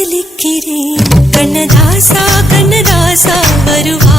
காதலிக்கிறேன் கண்ணதாசா கண்ணதாசா வருவா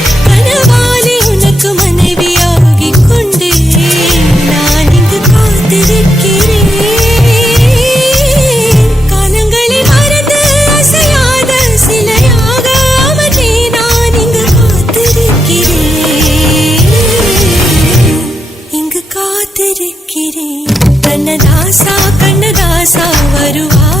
கண்ணதாசா வருவா.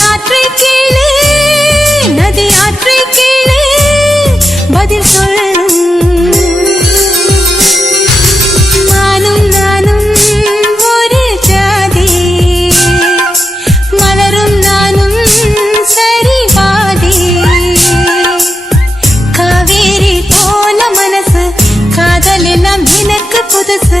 எனக்கு புதுசு.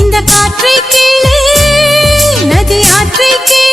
இந்த காற்றை கேளு நதி ஆற்றை கேளு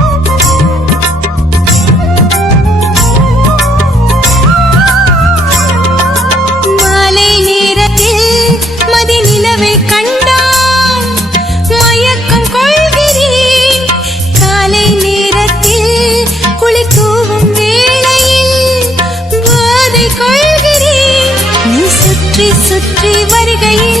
சுற்றி வருகையில்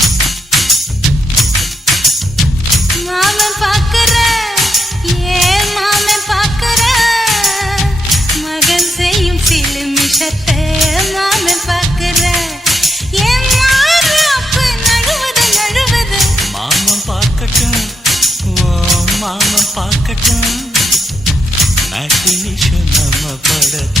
అతి నిషు నమ పడక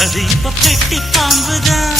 அது இப்ப பெட்டி பாம்புதான்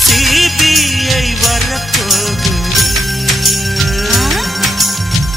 சிபிஐ வரப்போகுது.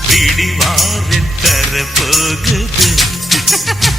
பிடிவாரில் தரப்போகுது.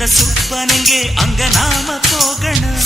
இந்த சுப்பனங்கே அங்க நாம போகணும்.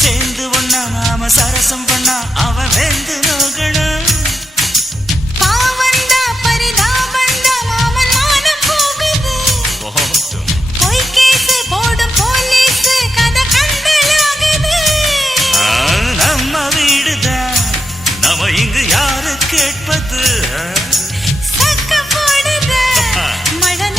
சேர்ந்து ஒன்னா நாம சரசம் பண்ணா அவன் வெந்து நோகணும்.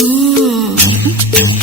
Hmm.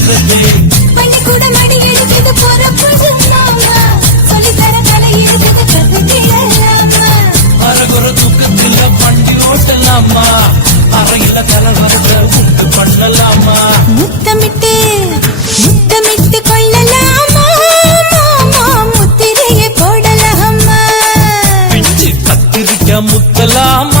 முத்தலாமா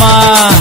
amar.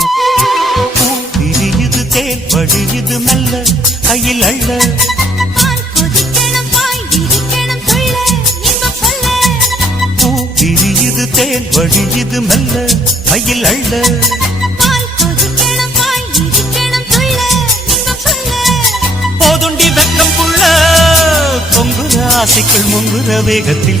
ஆசைக்குள் முங்குற வேகத்தில்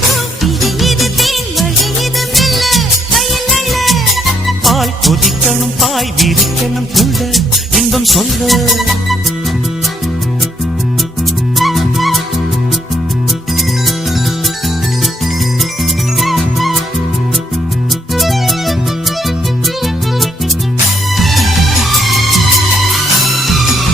பால் கொதிக்கணும் பாய் விரிக்கணும் துள்ள இன்பம் சொல்ல.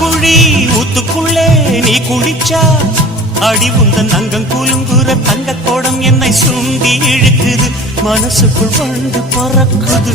குழி ஊத்துக்குள்ளே நீ குளிச்சா? அடி உந்தன் அங்கம் குலுங்குற தங்க கோடம் என்னை சுண்டி இழுக்குது. மனசுக்குள் வாழ்ந்து பறக்குது.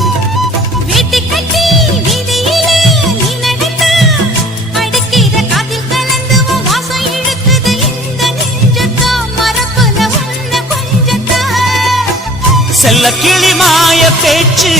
செல்ல கிளி மாய பேச்சு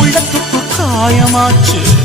உள்ளத்துக்கு காயமாச்சு.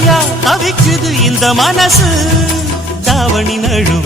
தாவணியா தவிக்குது இந்த மனசு. தாவணி நழுவ.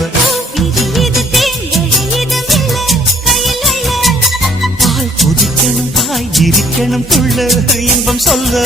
பால் குதிக்கணும் தாய் இருக்கணும் புள்ள இன்பம் சொல்ல.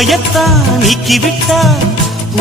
பயத்தான் நீக்கிவிட்டா.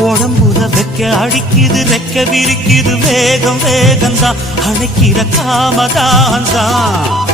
உடம்புல வெக்க அடிக்குது ரெக்க விரிக்குது வேகம் வேகம் தான் அழைக்கிற காமதான் தான்